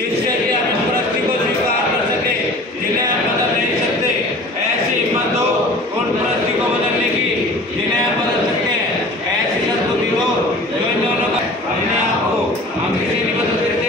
जिससे कि इस को स्वीकार कर सके, जिन्हें हम बदल नहीं सकते। ऐसी हिम्मत हो, उन परिस्थिति को बदलने की, जिन्हें हम बदल सकते हैं ऐसी सद्बुद्धि हो, जो इन दोनों का आप हम किसी नहीं बदल सकते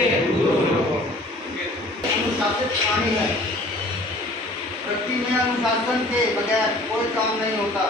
अनुशासित है अनुशासन के बगैर कोई काम नहीं होता।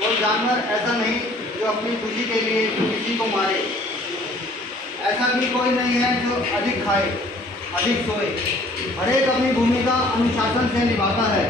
कोई जानवर ऐसा नहीं जो अपनी खुशी के लिए किसी को मारे। ऐसा भी कोई नहीं है जो अधिक खाए, अधिक सोए। हर एक अपनी भूमिका अनुशासन से निभाता है।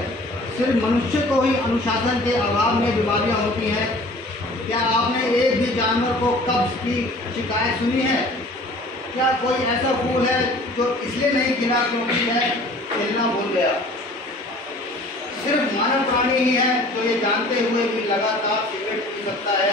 सिर्फ़ मनुष्य को ही अनुशासन के अभाव में बीमारियाँ होती हैं। क्या आपने एक भी जानवर को कब्ज की शिकायत सुनी है? क्या कोई ऐसा फूल है जो इसलिए नहीं खिला क्योंकि वह खिलना भूल गया। सिर्फ़ मानव प्राणी ही है जो ये जानते हुए भी लगातार सिगरेट पी सकता है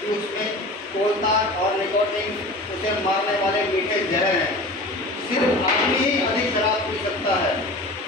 कि उसमें कोलतार और रिकॉर्डिंग उसे मारने वाले मीठे जहर हैं। सिर्फ़ आदमी ही अधिक शराब पी सकता है,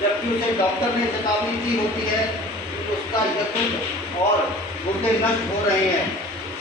जबकि उसे डॉक्टर ने चेतावनी दी होती है कि उसका यकृत और गुर्दे नष्ट हो रहे हैं।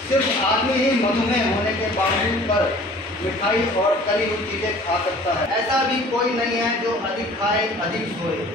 सिर्फ़ आदमी ही मधुमेह होने के बावजूद पर मिठाई और तली हुई चीज़ें खा सकता है। ऐसा भी कोई नहीं है जो अधिक खाए, अधिक सोए।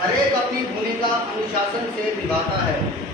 हरेक अपनी भूमिका अनुशासन से निभाता है।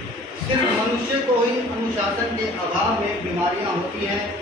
सिर्फ़ मनुष्य को ही अनुशासन के अभाव में बीमारियाँ होती हैं।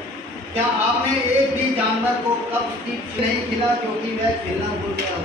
क्या आपने एक भी जानवर को कब्ज की नहीं खिला क्योंकि वह खिलना भूल गया हो?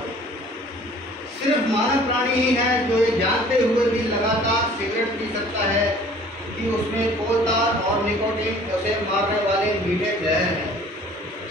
सिर्फ़ मानव प्राणी ही है जो ये जानते हुए भी लगातार सिगरेट पी सकता है कि उसमें कोलतार और निकोटिन उसे मारने वाले मीठे जहर हैं।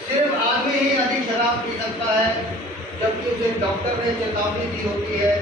सिर्फ़ आदमी ही अधिक शराब पी सकता है, जबकि उसे डॉक्टर ने चेतावनी दी होती है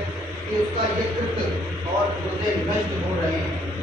कि उसका यकृत और गुर्दे नष्ट हो रहे हैं।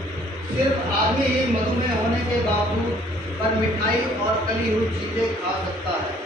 सिर्फ़ आदमी ही मधुमेह होने के बावजूद पर मिठाई और तली हुई चीज़ें खा सकता है।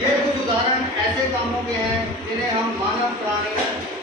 ये कुछ उदाहरण ऐसे कामों के हैं जिन्हें हम मानव प्राणी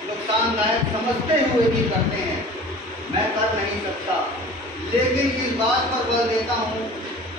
नुकसानदायक समझते हुए भी करते हैं। मैं कर नहीं सकता। लेकिन इस बात पर बल देता हूँ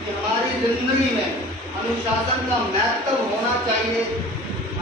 कि हमारी ज़िंदगी में अनुशासन का महत्व होना चाहिए।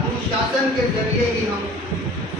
अनुशासन के ज़रिए ही हम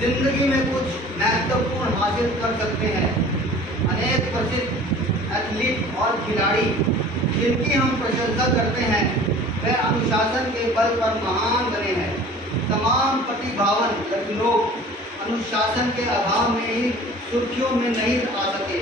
ज़िंदगी में कुछ महत्वपूर्ण हासिल कर सकते हैं। अनेक प्रसिद्ध एथलीट और खिलाड़ी, जिनकी हम प्रशंसा करते हैं, वे अनुशासन के बल पर महान बने हैं। तमाम प्रतिभावन लोग अनुशासन के अभाव में ही सुर्खियों में नहीं आ सके।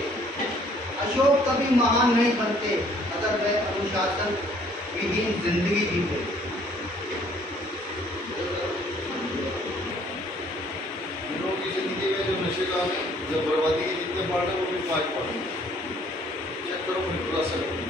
अशोक कभी महान नहीं बनते, अगर वे अनुशासन विहीन ज़िंदगी जीते। जो बर्बादी पार्ट है वो भी पार्ट हैं चेक करो मुझे खुलासा करो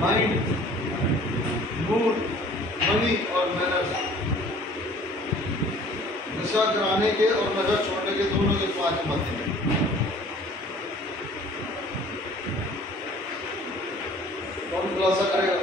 माइंड मूड मनी और मैनर्स नशा कराने के और नशा छोड़ने के दोनों के पाँच मत हैं। कौन खुलासा करेगा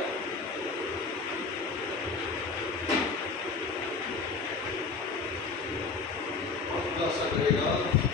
कौन खुलासा करेगा जन्मदिन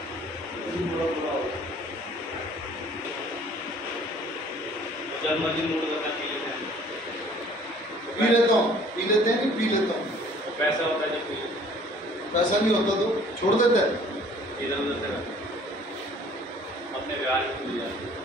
मूड होता पी लेते हैं पी लेता हूँ पी लेते हैं कि पी लेता हूँ तो। पैसा होता है जब पी लेते पैसा नहीं होता तो छोड़ देता है। इधर उधर से अपने व्यवहार में भूल जाते हैं।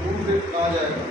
मूड फिर कहाँ जाएगा।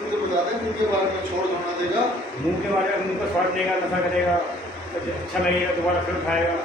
मुझे बता दें मुझे बारे में छोड़ छोड़ना देगा। मुँह के बारे में मुँह पर स्वाद देगा नशा करेगा कुछ अच्छा लगेगा दोबारा फिर खाएगा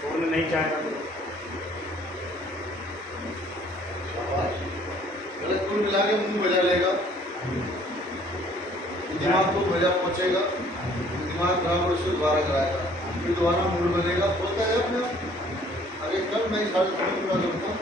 छोड़ना नहीं चाहेगा। तो गलत कुल मिला के मुँह बजा लेगा। दिमाग को मज़ा पहुंचेगा। दिमाग खराब हो उसको दोबारा कराएगा। फिर दोबारा मूड बनेगा होता है अपने। अरे कल मैं सारी पूरा करता हूँ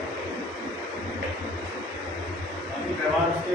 अभी व्यवहार उसके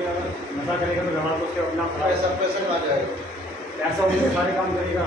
नशा करेगा तो व्यवहार तो उसके अपना पैसा पैसा आ जाएगा। पैसा होने सारे काम करेगा।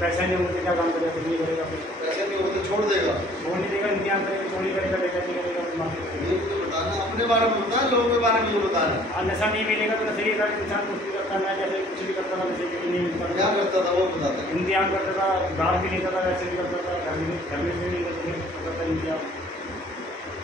पैसा नहीं से क्या काम करेगा? कुछ नहीं करेगा फिर पैसे नहीं होते छोड़ देगा। छोड़ नहीं देगा इंतज़ाम करेगा करेगा डकैती करेगा मार ये तो बताना अपने बारे में बताना लोगों के बारे में जो बताना और नशा नहीं मिलेगा तो नशे के कारण इंसान कुछ भी करता मैं जैसे कुछ भी करता था नशे के लिए नहीं मिलता। क्या करता था वो बताते हैं। इंतज़ाम करता था दार भी लेता था वैसे भी करता था घर में घर में से नहीं करता था इंतज़ाम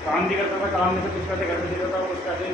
काम भी करता था काम में से कुछ पैसे घर में देता था कुछ पैसे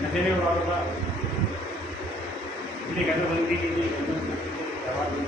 नशे में उड़ाता था इसलिए घर में बंदी की थी घर में दवा भी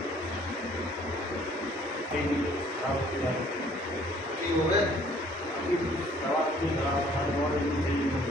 सही नहीं है, खराब होते जा रहे हैं। ठीक हो गए अभी व्यवहार इतनी खराब है, हमारे बहुत इतनी सही नहीं है।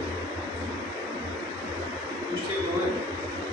कुछ ठीक हो गए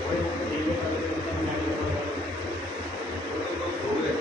वही वो ठीक है, पहले तो इतना नहीं लगा था। वो तो लोग हो गए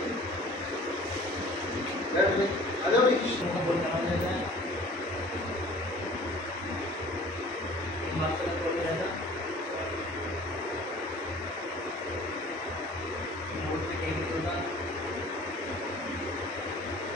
बैठ ले आ जाओ भाई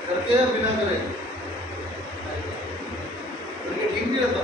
करके या बिना करे करके ठीक नहीं रहता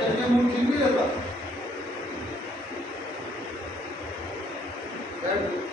करके मूड ठीक नहीं रहता बैठ ले।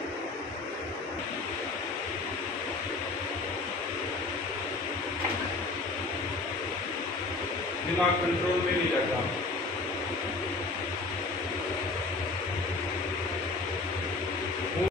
दिमाग कंट्रोल में नहीं रहता